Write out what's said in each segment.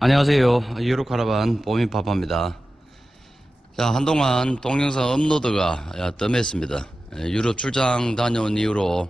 안녕하세요. 유로 카라반 보민 파파입니다. 자, 한동안 동영상 업로드가 야, 뜸했습니다. 예, 유럽 출장 다녀온 이후로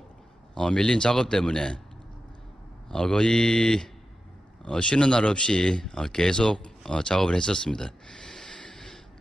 어, 밀린 작업 때문에 어, 거의 어, 쉬는 날 없이 어, 계속 어, 작업을 했었습니다.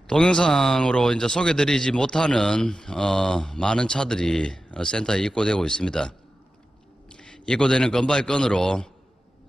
동영상으로 이제 소개드리지 못하는 어, 많은 차들이 어, 센터에 입고되고 있습니다. 입고되는 건바이 건으로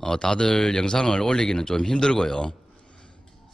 어, 다들 영상을 올리기는 좀 힘들고요.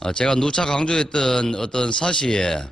어, 제가 누차 강조했던 어떤 사시의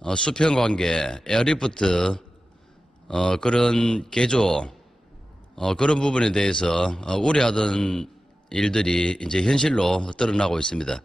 어, 수평 관계, 에어리프트, 어, 그런 개조, 어, 그런 부분에 대해서 어, 우려하던 일들이 이제 현실로 드러나고 있습니다.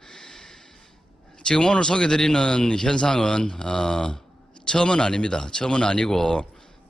지금 오늘 소개드리는 현상은 어, 처음은 아닙니다. 처음은 아니고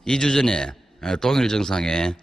2주 전에 어, 동일 정상에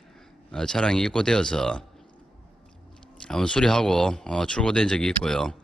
어, 차량이 입고되어서 한번 수리하고 어, 출고된 적이 있고요.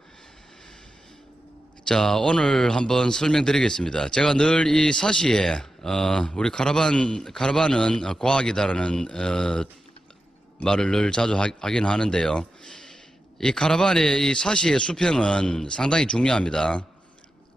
자 오늘 한번 설명드리겠습니다. 제가 늘 이 사시에 어, 우리 카라반 카라반은 어, 과학이다라는 어, 말을 늘 자주 하, 하긴 하는데요. 이 카라반의 이 사시의 수평은 상당히 중요합니다.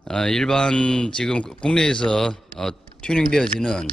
어, 일반 지금 국내에서 어, 튜닝되어지는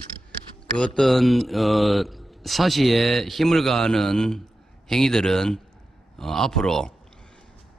그 어떤 어, 사시에 힘을 가하는 행위들은 어, 앞으로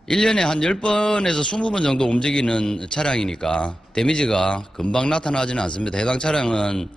1년에 한 10번에서 20번 정도 움직이는 차량이니까 데미지가 금방 나타나지는 않습니다. 해당 차량은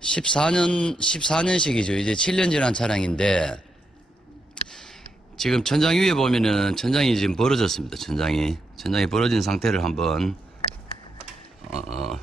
14년, 14년식이죠. 이제 7년 지난 차량인데 지금 천장 위에 보면은 천장이 지금 벌어졌습니다. 천장이. 천장이 벌어진 상태를 한번 어, 어,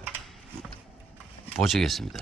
보시겠습니다.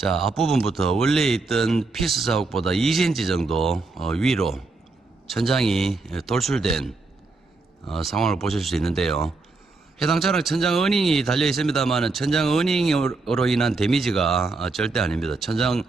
자, 앞부분부터 원래 있던 피스 자국보다 2cm 정도 어, 위로 천장이 돌출된 어, 상황을 보실 수 있는데요. 해당 차량 천장 어닝이 달려 있습니다만 천장 어닝으로 인한 데미지가 어, 절대 아닙니다. 천장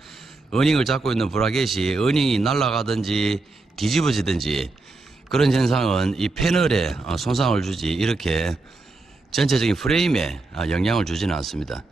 어닝을 잡고 있는 브라켓이 어닝이 날아가든지 뒤집어지든지 그런 현상은 이 패널에 어, 손상을 주지 이렇게 전체적인 프레임에 어, 영향을 주지는 않습니다.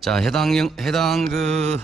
자, 해당, 영- 해당 그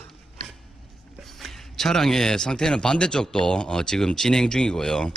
차량의 상태는 반대쪽도 어, 지금 진행 중이고요.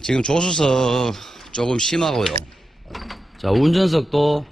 지금 조수석 조금 심하고요. 자, 운전석도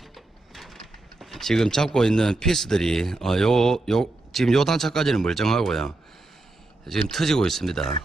지금 잡고 있는 피스들이 어, 요, 요, 지금 요 단차까지는 멀쩡하고요. 지금 터지고 있습니다.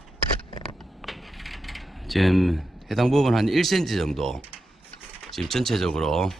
지금 해당 부분 한 1cm 정도 지금 전체적으로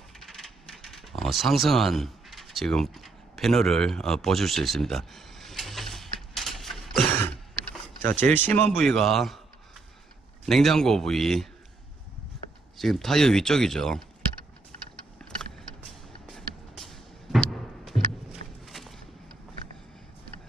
어, 상승한 지금 패널을 어, 보실 수 있습니다. 자, 제일 심한 부위가 냉장고 부위. 지금 타이어 위쪽이죠.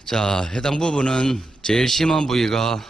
자, 해당 부분은 제일 심한 부위가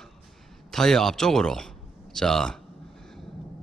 타이어 앞쪽으로 자,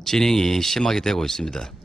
진행이 심하게 되고 있습니다.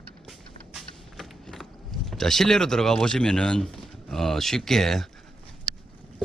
자, 실내로 들어가 보시면은 어, 쉽게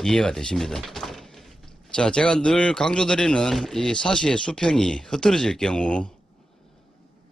이해가 되십니다. 자, 제가 늘 강조드리는 이 사시의 수평이 흐트러질 경우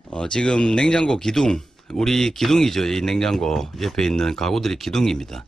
어, 지금 냉장고 기둥, 우리 기둥이죠. 이 냉장고 옆에 있는 가구들이 기둥입니다.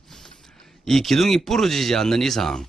이 기둥이 부러지지 않는 이상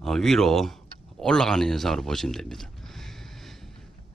어, 위로 올라가는 현상으로 보시면 됩니다.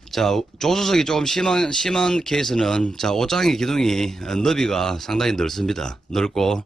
자, 조수석이 조금 심한, 심한 케이스는, 자, 옷장의 기둥이, 어, 너비가 상당히 넓습니다. 넓고,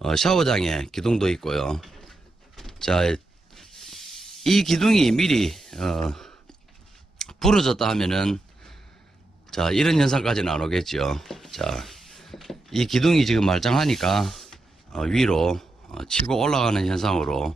어, 샤워장에 기둥도 있고요. 자, 이 기둥이 미리, 어, 부러졌다 하면은, 자, 이런 현상까지는 안 오겠죠. 자, 이 기둥이 지금 말짱하니까, 어, 위로 어, 치고 올라가는 현상으로,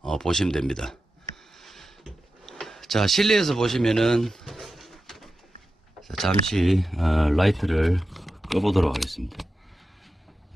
어, 보시면 됩니다. 자, 실내에서 보시면은, 자, 잠시, 어, 라이트를 꺼보도록 하겠습니다.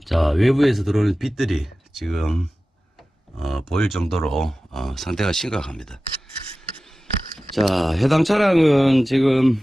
자, 외부에서 들어오는 빛들이 지금, 어, 보일 정도로, 어, 상태가 심각합니다. 자, 해당 차량은 지금,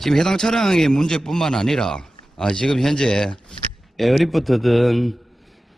지금 해당 차량의 문제뿐만 아니라, 아, 지금 현재 에어리프트든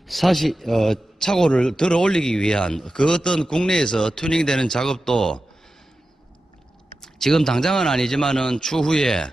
사시, 어, 차고를 들어 올리기 위한 그 어떤 국내에서 튜닝되는 작업도 지금 당장은 아니지만은 추후에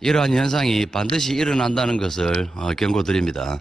이러한 현상이 반드시 일어난다는 것을 어, 경고드립니다.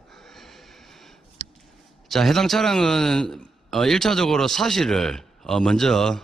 자, 해당 차량은 어, 1차적으로 사시를 어, 먼저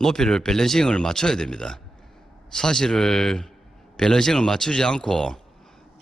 높이를 밸런싱을 맞춰야 됩니다. 사시를 밸런싱을 맞추지 않고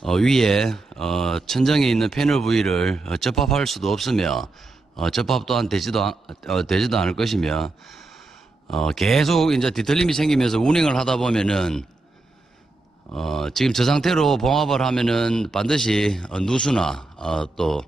어, 위에 어, 천정에 있는 패널 부위를 어, 접합할 수도 없으며 어, 접합 또한 되지도, 되지도 않을 것이며 어, 계속 이제 뒤틀림이 생기면서 운행을 하다 보면은 어, 지금 저 상태로 봉합을 하면은 반드시 어, 누수나 어, 또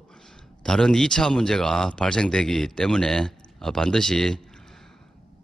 다른 2차 문제가 발생되기 때문에 어, 반드시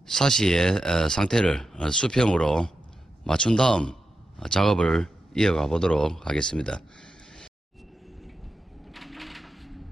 사시의 어, 상태를 어, 수평으로 맞춘 다음 어, 작업을 이어가 보도록 하겠습니다.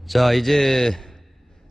자, 이제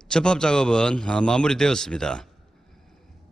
접합 작업은 어, 마무리되었습니다.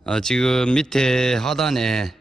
어, 지금 밑에 하단에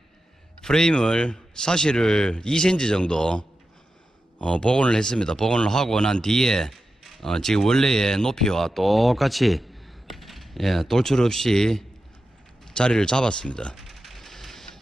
프레임을 사시를 2cm 정도 어, 복원을 했습니다. 복원을 하고 난 뒤에 어, 지금 원래의 높이와 똑같이 예, 돌출 없이 자리를 잡았습니다.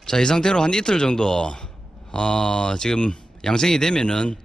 자, 이 상태로 한 이틀 정도 어, 지금 양생이 되면은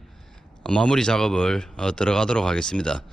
마무리 작업을 어, 들어가도록 하겠습니다.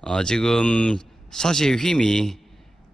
어, 지금 사시의 힘이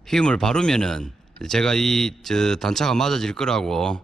힘을 바르면은 제가 이저 단차가 맞아질 거라고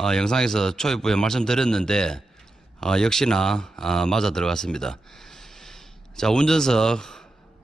어, 영상에서 초입부에 말씀드렸는데 어, 역시나 아, 맞아 들어갔습니다. 자 운전석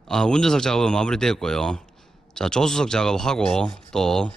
아, 운전석 작업은 마무리되었고요. 자 조수석 작업하고 또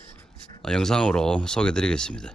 어, 영상으로 소개드리겠습니다.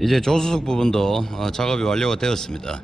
이제 조수석 부분도 어, 작업이 완료가 되었습니다.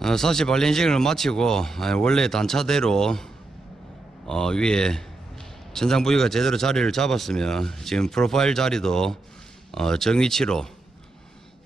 어, 사실 발렌싱을 마치고 아, 원래 단차대로 어, 위에 천장 부위가 제대로 자리를 잡았으면 지금 프로파일 자리도 어, 정위치로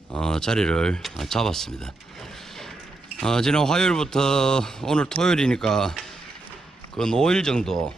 어, 자리를 어, 잡았습니다. 어, 지난 화요일부터 오늘 토요일이니까 그 5일 정도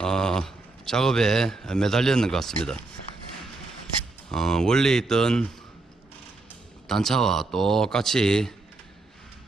어, 작업에 매달렸는 것 같습니다. 어, 원래 있던 단차와 똑같이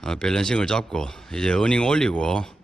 어, 밸런싱을 잡고 이제 어닝 올리고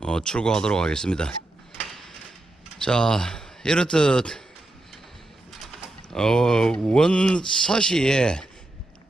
어, 출고하도록 하겠습니다. 자 이렇듯 어, 원 사시의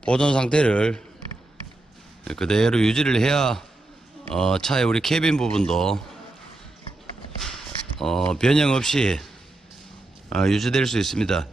보존 상태를 그대로 유지를 해야 어, 차의 우리 캐빈 부분도 어, 변형 없이 어, 유지될 수 있습니다.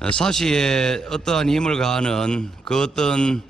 어, 사시에 어떠한 힘을 가하는 그 어떤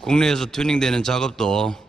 국내에서 튜닝되는 작업도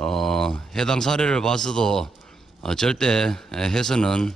어, 해당 사례를 봐서도 어, 절대 해서는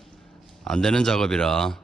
안 되는 작업이라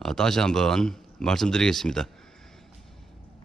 어, 다시 한번 말씀드리겠습니다.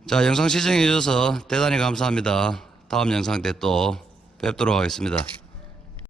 자, 영상 시청해 주셔서 대단히 감사합니다. 다음 영상 때 또 뵙도록 하겠습니다.